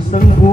生活。